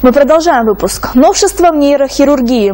Мы продолжаем выпуск. Новшество в нейрохирургии.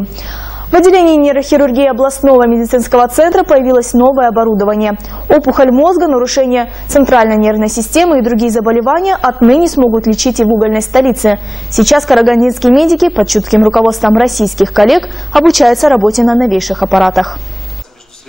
В отделении нейрохирургии областного медицинского центра появилось новое оборудование. Опухоль мозга, нарушение центральной нервной системы и другие заболевания отныне смогут лечить и в угольной столице. Сейчас карагандинские медики под чутким руководством российских коллег обучаются работе на новейших аппаратах.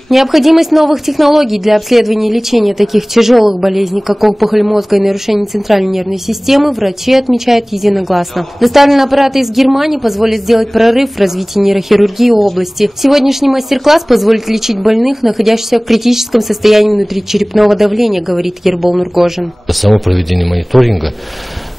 Необходимость новых технологий для обследования и лечения таких тяжелых болезней, как опухоль мозга и нарушение центральной нервной системы, врачи отмечают единогласно. Доставленные аппараты из Германии позволят сделать прорыв в развитии нейрохирургии области. Сегодняшний мастер-класс позволит лечить больных, находящихся в критическом состоянии внутричерепного давления, говорит Ербол Нургожин. Само проведение мониторинга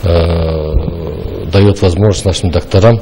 э, дает возможность нашим докторам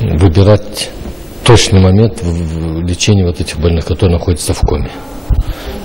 выбирать точный момент в лечении вот этих больных, которые находятся в коме.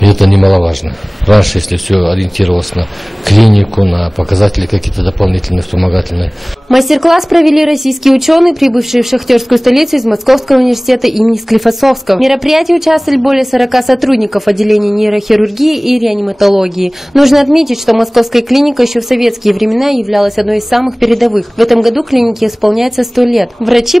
И это немаловажно. Раньше, если все ориентировалось на клинику, на показатели какие-то дополнительные, вспомогательные. Мастер-класс провели российские ученые, прибывшие в шахтерскую столицу из Московского университета имени Склифосовского. В мероприятии участвовали более 40 сотрудников отделения нейрохирургии и реаниматологии. Нужно отметить, что московская клиника еще в советские времена являлась одной из самых передовых. В этом году клинике исполняется 100 лет. Врачи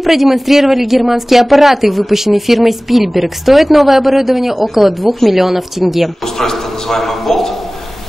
продемонстрировали германские аппараты, выпущенные фирмой Spielberg. Стоит новое оборудование около 2 миллионов тенге. Устройство называемый болт.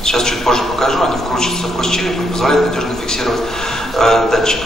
Сейчас чуть позже покажу. Они вкручиваются в кость черепа и позволяют надежно фиксировать э, датчик.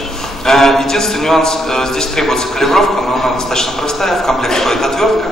Э, единственный нюанс, э, здесь требуется калибровка, но она достаточно простая. В комплект входит отвертка.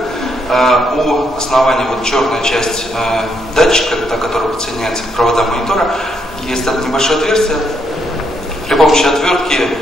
Э, у основания вот черная часть датчика, та, которая подсоединяется к проводам монитора, есть небольшое отверстие. При помощи отвертки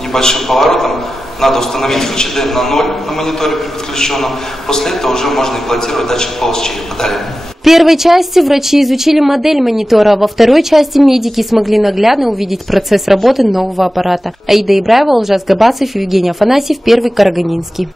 небольшим поворотом надо установить ВЧД на ноль на мониторе при подключенном. После этого уже можно имплантировать датчик полос черепа далее. В первой части врачи изучили модель монитора, во второй части медики смогли наглядно увидеть процесс работы нового аппарата. Аида Ибраева, Лжас Габасов, Евгений Афанасьев, Первый Караганинский.